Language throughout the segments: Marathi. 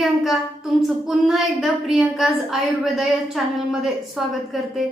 प्रियंका तुमचं पुन्हा एकदा प्रियंकाज आयुर्वेदा या चॅनलमध्ये स्वागत करते.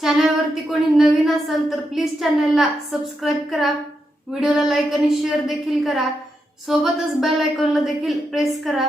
चॅनलवरती कोणी नवीन असेल तर प्लीज चॅनलला सबस्क्राईब करा. व्हिडिओला लाईक आणि शेअर देखील करा. सोबतच बेल आयकॉनला देखील प्रेस करा.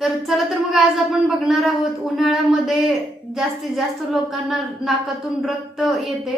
तर चला तर मग आज आपण बघणार आहोत उन्हाळ्यामध्ये जास्तीत जास्त लोकांना नाकातून रक्त येते.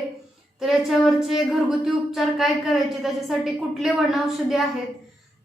तर याच्यावरचे घरगुती उपचार काय करायचे? त्याच्यासाठी कुठले वनौषधे आहेत?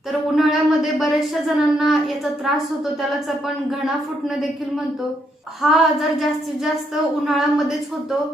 तर उन्हाळ्यामध्ये बऱ्याचशा जणांना याचा त्रास होतो त्यालाच आपण घणा फुटणं देखील म्हणतो. हा आजार जास्तीत जास्त उन्हाळ्यामध्येच होतो.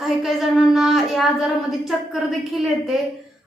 काही काही जणांना या आजारामध्ये चक्कर देखील येते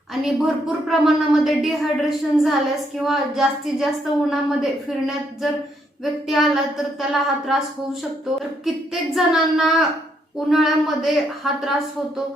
आणि भरपूर प्रमाणामध्ये डिहायड्रेशन झाल्यास किंवा जास्तीत जास्त उन्हामध्ये फिरण्यात जर व्यक्ती आला तर त्याला हा त्रास होऊ शकतो. तर कित्येक जणांना उन्हाळ्यामध्ये हा त्रास होतो.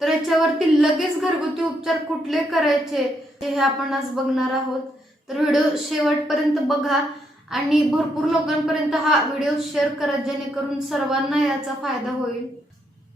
तर याच्यावरती लगेच घरगुती उपचार कुठले करायचे हे आपण आज बघणार आहोत. तर व्हिडिओ शेवटपर्यंत बघा आणि भरपूर लोकांपर्यंत हा व्हिडिओ शेअर करा जेणेकरून सर्वांना याचा फायदा होईल.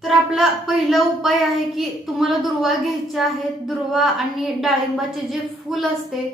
तर आपला पहिला उपाय आहे की तुम्हाला दुर्वा घ्यायचे आहेत. दुर्वा आणि डाळिंबाचे जे फूल असते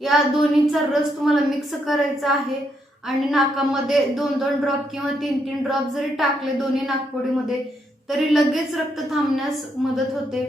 या दोन्हीचा रस तुम्हाला मिक्स करायचा आहे. आणि नाकामध्ये दोन दोन ड्रॉप किंवा तीन तीन ड्रॉप जरी टाकले दोन्ही नागपुडीमध्ये तरी लगेच रक्त थांबण्यास मदत होते.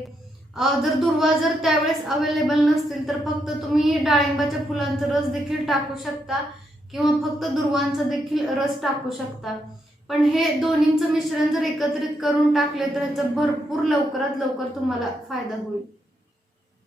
जर दुर्वा जर त्यावेळेस अवेलेबल नसतील तर फक्त तुम्ही डाळिंबाच्या फुलांचा रस देखील टाकू शकता किंवा फक्त दुर्वांचा देखील रस टाकू शकता. पण हे दोन्हींचं मिश्रण जर एकत्रित करून टाकले तर ह्याचा भरपूर लवकरात लवकर तुम्हाला फायदा होईल.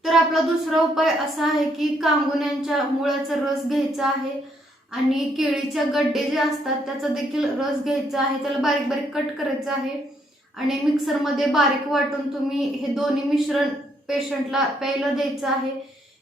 तर आपला दुसरा उपाय असा आहे की कांगुन्यांच्या मुळाचा रस घ्यायचा आहे आणि केळीच्या गड्डे जे असतात त्याचा देखील रस घ्यायचा आहे. त्याला बारीक बारीक कट करायचं आहे. आणि मिक्सरमध्ये बारीक वाटून तुम्ही हे दोन्ही मिश्रण पेशंटला प्यायला द्यायचं आहे.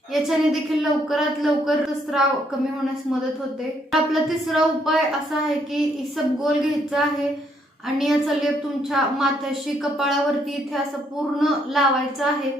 याच्याने देखील लवकरात लवकर स्त्राव कमी होण्यास मदत होते. आपला तिसरा उपाय असा आहे की इसबगोल घ्यायचा आहे आणि याचा लेप तुमच्या माथ्याशी कपाळावरती इथे असं पूर्ण लावायचा आहे.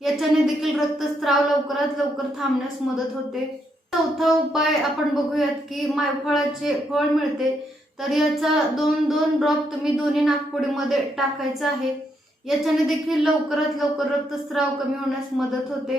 याच्याने देखील रक्तस्त्राव लवकरात लवकर थांबण्यास मदत होते. चौथा उपाय आपण बघूयात की मायफळाचे फळ मिळते. तर याचा दोन दोन ड्रॉप तुम्ही दोन्ही नागपुडीमध्ये टाकायचा आहे. याच्याने देखील लवकरात लवकर रक्तस्राव कमी होण्यास मदत होते.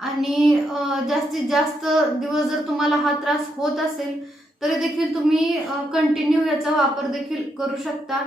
आणि जास्तीत जास्त दिवस जर तुम्हाला हा त्रास होत असेल तरी देखील तुम्ही कंटिन्यू याचा वापर देखील करू शकता.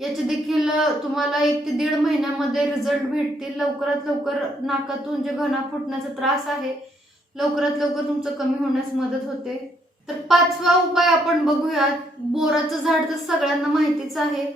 याचे देखील तुम्हाला एक ते दीड महिन्यामध्ये रिझल्ट भेटतील. लवकरात लवकर नाकातून जे घणा फुटण्याचा त्रास आहे लवकरात लवकर तुमचं कमी होण्यास मदत होते. तर पाचवा उपाय आपण बघूयात. बोराचं झाड तर सगळ्यांना माहितीच आहे.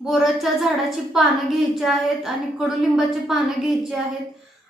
बोराच्या झाडाची पानं घ्यायची आहेत आणि कडुलिंबाची पानं घ्यायची आहेत.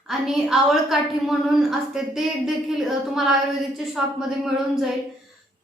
आणि आवळ काठी म्हणून असते ते देखील तुम्हाला आयुर्वेदिकच्या शॉपमध्ये मिळून जाईल.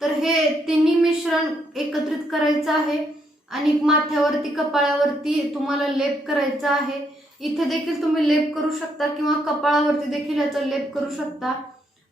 तर हे तिन्ही मिश्रण एकत्रित करायचं आहे. आणि माथ्यावरती कपाळावरती तुम्हाला लेप करायचा आहे. इथे देखील तुम्ही लेप करू शकता किंवा कपाळावरती देखील याचा लेप करू शकता.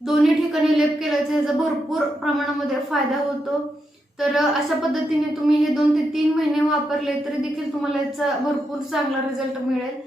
दोन्ही ठिकाणी लेप केल्याचा याचा भरपूर प्रमाणामध्ये फायदा होतो. तर अशा पद्धतीने तुम्ही हे दोन ते तीन महिने वापरले तरी देखील तुम्हाला याचा भरपूर चांगला रिझल्ट मिळेल.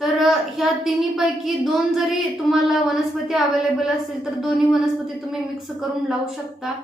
तर ह्या तिन्हीपैकी दोन जरी तुम्हाला वनस्पती अवेलेबल असतील तर दोन्ही वनस्पती तुम्ही मिक्स करून लावू शकता.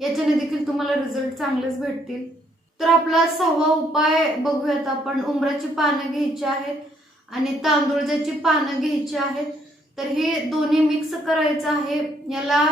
याच्याने देखील तुम्हाला रिझल्ट चांगलेच भेटतील. तर आपला सहावा उपाय बघूयात आपण. उमराची पानं घ्यायची आहेत आणि तांदूळजाची पानं घ्यायची आहेत तर हे दोन्ही मिक्स करायचं आहे. याला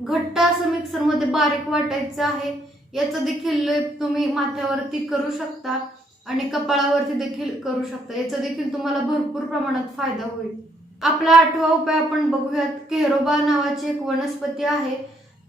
घट्ट असं मिक्सरमध्ये बारीक वाटायचं आहे. याचं देखील लेप तुम्ही माथ्यावरती करू शकता आणि कपाळावरती देखील करू शकता. याचा देखील तुम्हाला भरपूर प्रमाणात फायदा होईल. आपला आठवा उपाय आपण बघूयात. केरोबा नावाची एक वनस्पती आहे.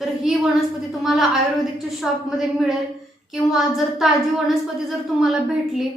तर ही वनस्पती तुम्हाला आयुर्वेदिकच्या शॉपमध्ये मिळेल. किंवा जर ताजी वनस्पती जर तुम्हाला भेटली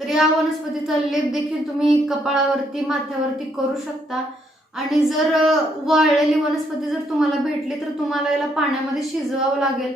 तर या वनस्पतीचा लेप देखील तुम्ही कपाळावरती माथ्यावरती करू शकता. आणि जर वाळलेली वनस्पती जर तुम्हाला भेटली तर तुम्हाला याला पाण्यामध्ये शिजवावं लागेल.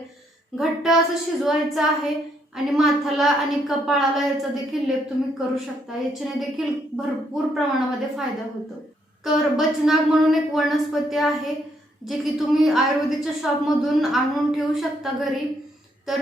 घट्ट असं शिजवायचं आहे आणि माथ्याला आणि कपाळाला याचा देखील लेप तुम्ही करू शकता. याच्याने देखील भरपूर प्रमाणामध्ये फायदा होतो. तर बचनाग म्हणून एक वनस्पती आहे जे की तुम्ही आयुर्वेदिकच्या शॉपमधून आणून ठेवू शकता घरी. तर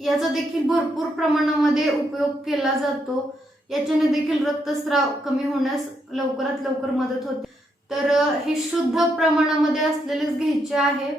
याचा देखील भरपूर प्रमाणामध्ये उपयोग केला जातो. याच्याने देखील रक्तस्राव कमी होण्यास लवकरात लवकर मदत होते. तर हे शुद्ध प्रमाणामध्ये असलेलेच घ्यायचे आहे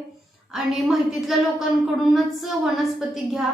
आणि माहितीतल्या लोकांकडूनच वनस्पती घ्या.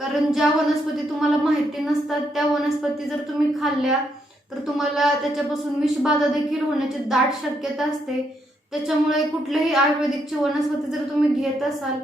कारण ज्या वनस्पती तुम्हाला माहिती नसतात त्या वनस्पती जर तुम्ही खाल्ल्या तर तुम्हाला त्याच्यापासून विषबाधा देखील होण्याची दाट शक्यता असते. त्याच्यामुळे कुठल्याही आयुर्वेदिकची वनस्पती जर तुम्ही घेत असाल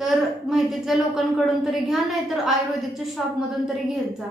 तर माहितीतल्या लोकांकडून तरी घ्या नाही तर आयुर्वेदिकच्या शॉपमधून तरी घेत जा.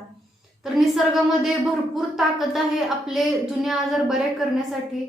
तर निसर्गामध्ये भरपूर ताकद आहे आपले जुने आजार बरे करण्यासाठी.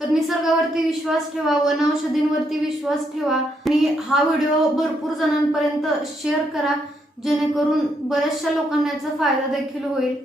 तर निसर्गावरती विश्वास ठेवा वनौषधींवरती विश्वास ठेवा आणि हा व्हिडिओ भरपूर जणांपर्यंत शेअर करा जेणेकरून बऱ्याचशा लोकांना याचा फायदा देखील होईल.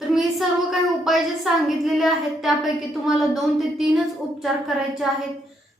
तर मी सर्व काही उपाय जे सांगितलेले आहेत त्यापैकी तुम्हाला दोन ते तीनच उपचार करायचे आहेत.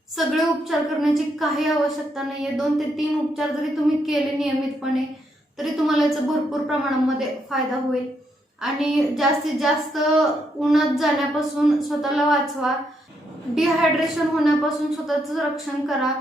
सगळे उपचार करण्याची काही आवश्यकता नाही आहे दोन ते तीन उपचार जरी तुम्ही केले नियमितपणे तरी तुम्हाला याचा भरपूर प्रमाणामध्ये फायदा होईल. आणि जास्तीत जास्त उन्हात जाण्यापासून स्वतःला वाचवा. डिहायड्रेशन होण्यापासून स्वतःचं रक्षण करा.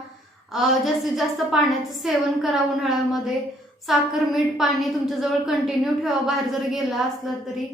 जास्तीत जास्त पाण्याचं सेवन करा उन्हाळ्यामध्ये. साखर मीठ पाणी तुमच्याजवळ कंटिन्यू ठेवा. बाहेर जर गेला असला तरी.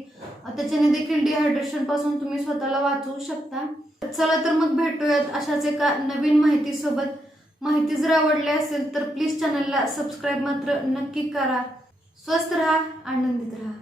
त्याच्याने देखील डिहायड्रेशनपासून तुम्ही स्वतःला वाचवू शकता. चला तर मग भेटूयात अशाच एका नवीन माहितीसोबत. माहिती जर आवडली असेल तर प्लीज चॅनलला सबस्क्राईब मात्र नक्की करा. स्वस्त राहा आनंदित राहा.